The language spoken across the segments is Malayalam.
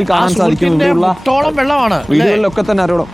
കാണാൻ സാധിക്കും. ഇവിടെയുള്ള വെള്ളമാണ്? വീടുകളിലൊക്കെ തന്നെ അറിയണം.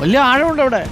വലിയ ആഴമുണ്ട് അവിടെ.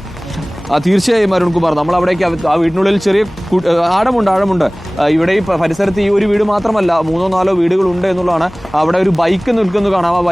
തീർച്ചയായും അരുൺ കുമാർ നമ്മൾ അവിടേക്ക് ആ വീടിനുള്ളിൽ ചെറിയ ആ, ആഴമുണ്ട് ആഴമുണ്ട്. ഇവിടെ ഈ പരിസരത്ത് ഈ ഒരു വീട് മാത്രമല്ല മൂന്നോ നാലോ വീടുകളുണ്ട് എന്നുള്ളതാണ്. അവിടെ ഒരു ബൈക്ക് നിൽക്കുന്നു കാണാം. ആ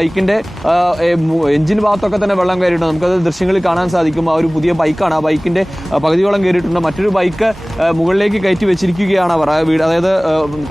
ആ, മു- എഞ്ചിൻ ഭാഗത്തൊക്കെ തന്നെ വെള്ളം കയറിയിട്ടുണ്ട്. നമുക്കത് ദൃശ്യങ്ങളിൽ കാണാൻ സാധിക്കും. ആ ഒരു പുതിയ ബൈക്കാണ്. ആ ബൈക്കിന്റെ ആ, പകുതിയോളം കയറിയിട്ടുണ്ട്. മറ്റൊരു ബൈക്ക് മുകളിലേക്ക് കയറ്റി വെച്ചിരിക്കുകയാണ് അവർ. ആ വീട് അതായത്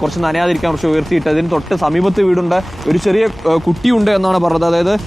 കുറച്ച് നനയാതിരിക്കാൻ കുറച്ച് ഉയർത്തിയിട്ട് അതിന് തൊട്ട് സമീപത്ത് വീടുണ്ട്. ഒരു ചെറിയ ആ, കുട്ടിയുണ്ട് എന്നാണ് പറഞ്ഞത്. അതായത്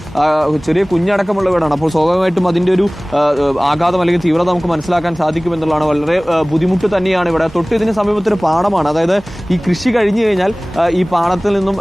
ചെറിയ കുഞ്ഞടക്കമുള്ള വീടാണ്. അപ്പോൾ സ്വാഭാവികമായിട്ടും അതിന്റെ ഒരു ആ, ആഘാതം അല്ലെങ്കിൽ തീവ്രത നമുക്ക് മനസ്സിലാക്കാൻ സാധിക്കുമെന്നുള്ളതാണ് വളരെ ബുദ്ധിമുട്ട് തന്നെയാണ് ഇവിടെ. തൊട്ട് ഇതിന് സമീപത്തൊരു പാടമാണ്. അതായത് ഈ കൃഷി കഴിഞ്ഞു കഴിഞ്ഞാൽ ഈ പാടത്തിൽ നിന്നും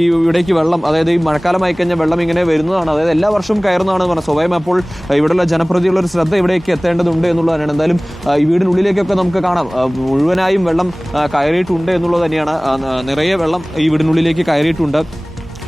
ഈ ഇവിടേക്ക് വെള്ളം അതായത് ഈ മഴക്കാലമായി കഴിഞ്ഞാൽ വെള്ളം ഇങ്ങനെ വരുന്നതാണ്. അതായത് എല്ലാ വർഷവും കയറുന്നതാണ് പറഞ്ഞത് സ്വയം അപ്പോൾ ഇവിടെയുള്ള ജനപ്രതിയുള്ള ഒരു ശ്രദ്ധ ഇവിടേക്ക് എത്തേണ്ടതുണ്ട് എന്നുള്ളതാണ് എന്തായാലും ഈ വീടിനുള്ളിലേക്കൊക്കെ നമുക്ക് കാണാം. മുഴുവനായും വെള്ളം കയറിയിട്ടുണ്ട് എന്നുള്ളത് തന്നെയാണ്. നിറയെ വെള്ളം ഈ വീടിനുള്ളിലേക്ക് കയറിയിട്ടുണ്ട്.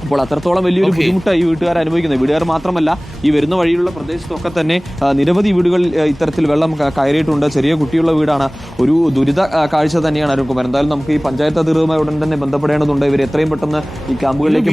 അപ്പോൾ അത്രത്തോളം വലിയൊരു ബുദ്ധിമുട്ട് ഈ വീട്ടുകാർ അനുഭവിക്കുന്നത്. വീടുകാർ മാത്രമല്ല ഈ വരുന്ന വഴിയിലുള്ള പ്രദേശത്തൊക്കെ തന്നെ നിരവധി വീടുകൾ ഇത്തരത്തിൽ വെള്ളം കയറിയിട്ടുണ്ട്. ചെറിയ കുട്ടിയുള്ള വീടാണ്. ഒരു ദുരിത കാഴ്ച തന്നെയാണ് അരുൺകുമാർ എന്തായാലും നമുക്ക് ഈ പഞ്ചായത്ത് അധികൃതമായി ഉടൻ തന്നെ ബന്ധപ്പെടേണ്ടതുണ്ട്. ഇവർ എത്രയും പെട്ടെന്ന് ഈ ക്യാമ്പുകളിലേക്ക്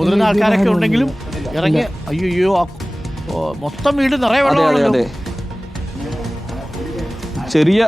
മുതിർന്ന ആൾക്കാരൊക്കെ ഉണ്ടെങ്കിലും ഇറങ്ങി അയ്യോ മൊത്തം വീട് നിറയെ ചെറിയ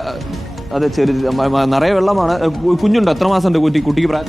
അതെ ചെറിയ നിറയെ വെള്ളമാണ്. കുഞ്ഞുണ്ട്? എത്ര മാസം ഉണ്ട് കുട്ടി? കുട്ടിക്ക് പ്രായം?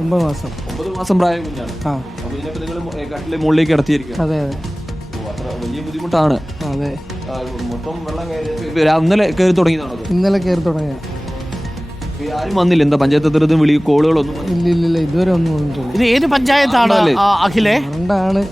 ഒമ്പത് മാസം. ഒമ്പത് മാസം പ്രായം കുഞ്ഞാണ്. ആ. അപ്പൊ ഇതിനൊക്കെ നിങ്ങൾ കട്ടിലെ മുകളിലേക്ക് കിടത്തിയിരിക്കും അതെ അതെ. വലിയ ബുദ്ധിമുട്ടാണ്. അതെ. ആ, മൊത്തം വെള്ളം കയറി ഇന്നലെ കയറി തുടങ്ങിയതാണോ ഇന്നലെ കയറി തുടങ്ങിയ ആരും വന്നില്ല. എന്താ പഞ്ചായത്ത് അധികൃതരും വിളി കോളുകളൊന്നും ഇല്ല ഇല്ല ഇല്ല ഇതുവരെ ഒന്നും വന്നിട്ടില്ല. ഇത് ഏത് പഞ്ചായത്താണ് അഖിലേ? അതുകൊണ്ടാണ്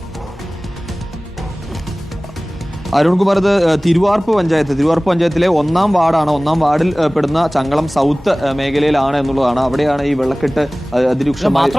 അരുൺകുമാർ ഇത് തിരുവാർപ്പ് പഞ്ചായത്ത് തിരുവാർപ്പ് പഞ്ചായത്തിലെ ഒന്നാം വാർഡാണ്. ഒന്നാം വാർഡിൽ പെടുന്ന ചങ്ങളം സൗത്ത് മേഖലയിലാണ് എന്നുള്ളതാണ്. അവിടെയാണ് ഈ വെള്ളക്കെട്ട് അതിരൂക്ഷമായി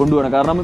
കൊണ്ടുപോകണം കാരണം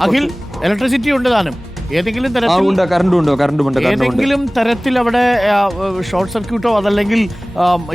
ഇലക്ട്രിസിറ്റി ഉണ്ട് താനും. ഏതെങ്കിലും തരത്തിൽ ഏതെങ്കിലും തരത്തിൽ അവിടെ ഷോർട്ട് സർക്യൂട്ടോ അതല്ലെങ്കിൽ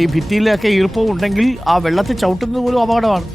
ഈ ഭിത്തിയിലൊക്കെ ഈർപ്പവും ഉണ്ടെങ്കിൽ ആ വെള്ളത്തിൽ ചവിട്ടുന്നത് പോലും അപകടമാണ്.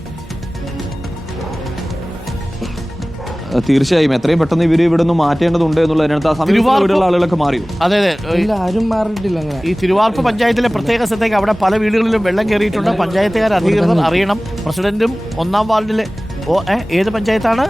തീർച്ചയായും എത്രയും പെട്ടെന്ന് ഇവർ ഇവിടെ നിന്ന് മാറ്റേണ്ടതുണ്ട് എന്നുള്ളതിനകത്ത് ആ സമീപ തിരുവാർപ്പ് ആളുകളൊക്കെ മാറി. അതെ അതെ. ഇല്ല ആരും മാറിയിട്ടില്ല അങ്ങനെ. ഈ തിരുവാർപ്പ് പഞ്ചായത്തിലെ പ്രത്യേക സ്ഥലത്തേക്ക് അവിടെ പല വീടുകളിലും വെള്ളം കയറിയിട്ടുണ്ട്. പഞ്ചായത്തുകാർ അധികൃതർ അറിയണം. പ്രസിഡന്റും ഒന്നാം വാർഡിലെ ഓ ഏത് പഞ്ചായത്താണ്?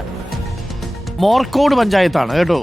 മോർക്കോട് പഞ്ചായത്താണ് കേട്ടോ.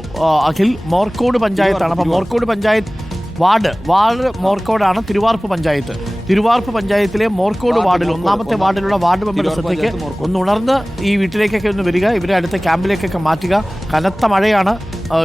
അഖിൽ മോർക്കോട് പഞ്ചായത്താണ്. അപ്പൊ മോർക്കോട് പഞ്ചായത്ത് വാർഡ് വാർഡ് മോർക്കോടാണ് തിരുവാർപ്പ് പഞ്ചായത്ത്. തിരുവാർപ്പ് പഞ്ചായത്തിലെ മോർക്കോട് വാർഡിൽ ഒന്നാമത്തെ വാർഡിലുള്ള വാർഡ് മെമ്പറുടെ ശ്രദ്ധയ്ക്ക് ഒന്ന് ഉണർന്ന് ഈ വീട്ടിലേക്കൊക്കെ ഒന്ന് വരിക. ഇവരെ അടുത്ത ക്യാമ്പിലേക്കൊക്കെ മാറ്റുക. കനത്ത മഴയാണ്.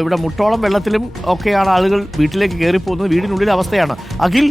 ഇവിടെ മുട്ടോളം വെള്ളത്തിലും ഒക്കെയാണ് ആളുകൾ വീട്ടിലേക്ക് കയറിപ്പോകുന്നത്. വീടിനുള്ളിലെ അവസ്ഥയാണ്. അഖിൽ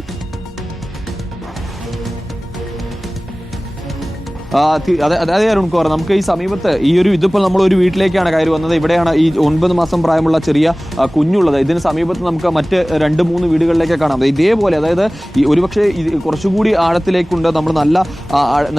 ആ, തി- അതെ അതെ അതെ അരുൺ കുമാർ നമുക്ക് ഈ സമീപത്ത് ഈ ഒരു ഇതിപ്പോൾ നമ്മൾ ഒരു വീട്ടിലേക്കാണ് കയറി വന്നത്. ഇവിടെയാണ് ഈ ഒൻപത് മാസം പ്രായമുള്ള ചെറിയ കുഞ്ഞുള്ളത്. ഇതിന് സമീപത്ത് നമുക്ക് മറ്റ് രണ്ട് മൂന്ന് വീടുകളിലേക്ക് കാണാം. ഇതേപോലെ അതായത് ഈ ഒരുപക്ഷെ കുറച്ചുകൂടി ആഴത്തിലേക്കുണ്ട്. നമ്മൾ നല്ല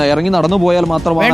ഇറങ്ങി നടന്നു പോയാൽ മാത്രമാണ്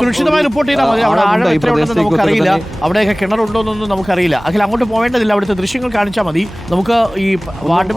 സുരക്ഷിതമായി റിപ്പോർട്ട് ചെയ്താൽ മതി. അവിടെ ആഴം എത്രയുണ്ടെന്ന് നമുക്കറിയില്ല. അവിടെയൊക്കെ കിണറുണ്ടോ എന്നൊന്നും നമുക്കറിയില്ല. അഖിൽ അങ്ങോട്ട് പോവേണ്ടതില്ല. അവിടുത്തെ ദൃശ്യങ്ങൾ കാണിച്ചാൽ മതി. നമുക്ക് ഈ വാർഡ്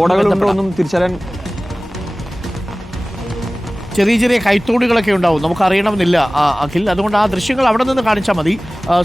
ഓടകളുണ്ടോ ഒന്നും തിരിച്ചറിയാൻ ചെറിയ ചെറിയ കൈത്തോടുകളൊക്കെ ഉണ്ടാവും. നമുക്ക് അറിയണമെന്നില്ല അഖിൽ. അതുകൊണ്ട് ആ ദൃശ്യങ്ങൾ അവിടെ നിന്ന് കാണിച്ചാൽ മതി.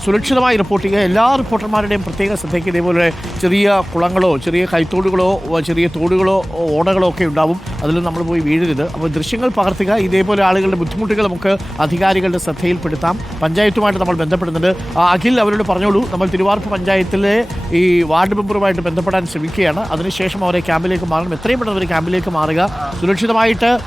സുരക്ഷിതമായി റിപ്പോർട്ട് ചെയ്യുക. എല്ലാ റിപ്പോർട്ടർമാരുടെയും പ്രത്യേക ശ്രദ്ധയ്ക്ക് ഇതേപോലെ ചെറിയ കുളങ്ങളോ ചെറിയ കൈത്തോടുകളോ ചെറിയ തോടുകളോ ഓണകളോ ഒക്കെ ഉണ്ടാവും. അതിൽ നമ്മൾ പോയി വീഴരുത്. അപ്പോൾ ദൃശ്യങ്ങൾ പകർത്തുക. ഇതേപോലെ ആളുകളുടെ ബുദ്ധിമുട്ടുകൾ നമുക്ക് അധികാരികളുടെ ശ്രദ്ധയിൽപ്പെടുത്താം. പഞ്ചായത്തുമായിട്ട് നമ്മൾ ബന്ധപ്പെടുന്നുണ്ട്. അഖിൽ അവരോട് പറഞ്ഞോളൂ. നമ്മൾ തിരുവാർപ്പ് പഞ്ചായത്തിലെ ഈ വാർഡ് മെമ്പറുമായിട്ട് ബന്ധപ്പെടാൻ ശ്രമിക്കുകയാണ്. അതിനുശേഷം അവരെ ക്യാമ്പിലേക്ക് മാറണം. എത്രയും പെട്ടെന്ന് അവർ ക്യാമ്പിലേക്ക് മാറുക. സുരക്ഷിതമായിട്ട്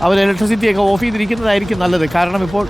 അവർ ഇലക്ട്രിസിറ്റി ഒക്കെ ഓഫ് ചെയ്തിരിക്കുന്നതായിരിക്കും നല്ലത്. കാരണം ഇപ്പോൾ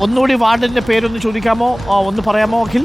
ഒന്നുകൂടി വാർഡിന്റെ പേരൊന്ന് ചോദിക്കാമോ? ഒന്ന് പറയാമോ അഖിൽ?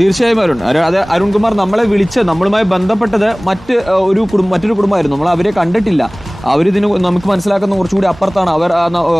തീർച്ചയായും അരുൺ. അത് അരുൺകുമാർ നമ്മളെ വിളിച്ച് നമ്മളുമായി ബന്ധപ്പെട്ടത് മറ്റ് ഒരു കുടുംബം മറ്റൊരു കുടുംബമായിരുന്നു. നമ്മൾ അവരെ കണ്ടിട്ടില്ല. അവരിതിന് നമുക്ക് മനസ്സിലാക്കുന്ന കുറച്ചുകൂടി അപ്പുറത്താണ്. അവർ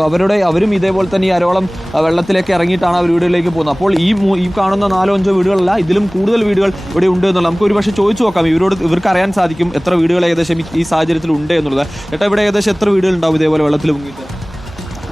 അവരുടെ അവരും ഇതേപോലെ തന്നെ ഈ അരോളം വെള്ളത്തിലേക്ക് ഇറങ്ങിയിട്ടാണ് അവർ വീടുകളിലേക്ക് പോകുന്നത്. അപ്പോൾ ഈ ഈ കാണുന്ന നാലോ അഞ്ചോ വീടുകളല്ല ഇതിലും കൂടുതൽ വീടുകൾ ഇവിടെ ഉണ്ട് എന്നുള്ളത് നമുക്ക് ഒരു പക്ഷേ ചോദിച്ചു നോക്കാം. ഇവരോട് ഇവർക്ക് അറിയാൻ സാധിക്കും എത്ര വീടുകൾ ഏകദേശം ഈ- സാഹചര്യത്തിൽ ഉണ്ട് എന്നുള്ളത്. ഏട്ടാ ഇവിടെ ഏകദേശം എത്ര വീടുകൾ ഉണ്ടാവും ഇതേപോലെ വെള്ളത്തിൽ മുങ്ങിയിട്ട്?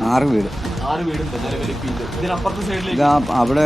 ആറ് വീട്. ആറ് വീടുണ്ട് നിലവിൽ ഇപ്പൊ ഇതിനപ്പുറത്തെ സൈഡിലേക്ക് ഇത് ആ- അവിടെ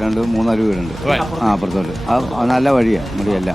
രണ്ട് മൂന്നാൽ വീടുണ്ട്. ആ അപ്പുറത്തോട്ട്. ആ നല്ല വഴിയാണ് മുടിയല്ല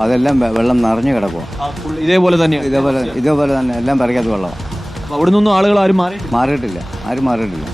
അതെല്ലാം വെ- വെള്ളം നിറഞ്ഞു കിടക്കുക ആ, full ഇതേപോലെ തന്നെ ഇതേപോലെ ഇതേപോലെ തന്നെ എല്ലാം പറിക്കാത്ത വെള്ളമാണ് അപ്പൊ അവിടെ നിന്നും ആളുകൾ ആരും മാറി മാറിയിട്ടില്ല ആരും മാറിയിട്ടില്ല.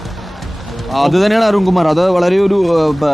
അത് തന്നെയാണ് അരുൺകുമാർ. അത് വളരെ ഒരു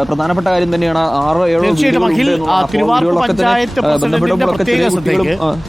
പ്രധാനപ്പെട്ട കാര്യം തന്നെയാണ്. ആറോ ഏഴോ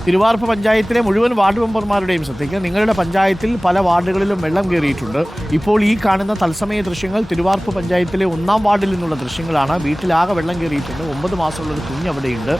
തിരുവാർപ്പ് പഞ്ചായത്തിലെ മുഴുവൻ വാർഡ് മെമ്പർമാരുടെയും ശ്രദ്ധിക്കുക നിങ്ങളുടെ പഞ്ചായത്തിൽ പല വാർഡുകളിലും വെള്ളം കയറിയിട്ടുണ്ട്. ഇപ്പോൾ ഈ കാണുന്ന തത്സമയ ദൃശ്യങ്ങൾ തിരുവാർപ്പ് പഞ്ചായത്തിലെ ഒന്നാം വാർഡിൽ നിന്നുള്ള ദൃശ്യങ്ങളാണ്. വീട്ടിലാകെ വെള്ളം കയറിയിട്ടുണ്ട്. ഒമ്പത് മാസമുള്ള ഒരു കുഞ്ഞ് അവിടെയുണ്ട്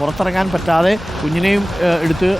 പുറത്തിറങ്ങാൻ പറ്റാതെ കുഞ്ഞിനെയും എടുത്ത്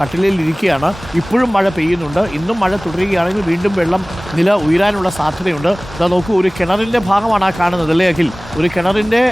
കട്ടിലിൽ ഇരിക്കുകയാണ്. ഇപ്പോഴും മഴ പെയ്യുന്നുണ്ട്. ഇന്നും മഴ തുടരുകയാണെങ്കിൽ വീണ്ടും വെള്ളം നില ഉയരാനുള്ള സാധ്യതയുണ്ട്. ഇതാ നോക്കൂ ഒരു കിണറിന്റെ ഭാഗമാണ് ആ കാണുന്നത് അല്ലേ അഖിൽ? ഒരു കിണറിന്റെ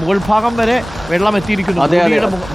മുകൾ ഭാഗം വരെ വെള്ളം എത്തിയിരിക്കുന്നു.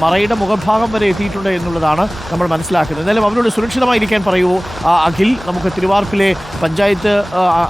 മറയുടെ മുഖഭാഗം വരെ എത്തിയിട്ടുണ്ട് എന്നുള്ളതാണ് നമ്മൾ മനസ്സിലാക്കുന്നത്. എന്തായാലും അവരോട് സുരക്ഷിതമായിരിക്കാൻ പറയൂ. ആ, അഖിൽ നമുക്ക് തിരുവാർപ്പിലെ പഞ്ചായത്ത്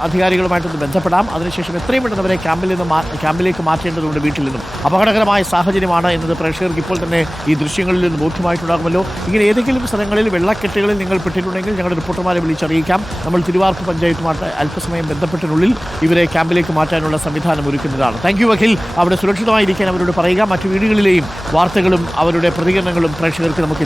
അധികാരികളുമായിട്ടൊന്ന് ബന്ധപ്പെടാം. അതിനുശേഷം എത്രയും പെട്ടെന്ന് അവരെ ക്യാമ്പിൽ നിന്ന് ക്യാമ്പിലേക്ക് മാറ്റേണ്ടതുണ്ട് വീട്ടിൽ നിന്നും. അപകടകരമായ സാഹചര്യമാണ് എന്നത് പ്രേക്ഷകർക്ക് ഇപ്പോൾ തന്നെ ഈ ദൃശ്യങ്ങളിൽ നിന്ന് ബോധ്യമായിട്ടുണ്ടാകുമല്ലോ. ഇങ്ങനെ ഏതെങ്കിലും സ്ഥലങ്ങളിൽ വെള്ളക്കെട്ടുകളിൽ നിങ്ങൾ പെട്ടിട്ടുണ്ടെങ്കിൽ ഞങ്ങളുടെ റിപ്പോർട്ടർമാരെ വിളിച്ചറിയിക്കാം. നമ്മൾ തിരുവാർപ്പ് പഞ്ചായത്തുമായിട്ട് അല്പസമയം ബന്ധപ്പെട്ടിനുള്ളിൽ ഇവരെ ക്യാമ്പിലേക്ക് മാറ്റാനുള്ള സംവിധാനം ഒരുക്കുന്നതാണ് താങ്ക് യു അഖിൽ അവിടെ സുരക്ഷിതമായിരിക്കാൻ അവരോട് പറയുക. മറ്റു വീടുകളിലെയും വാർത്തകളും അവരുടെ പ്രതികരണങ്ങളും പ്രേക്ഷകർക്ക് നമുക്ക്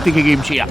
എത്തിക്കുകയും ചെയ്യാം.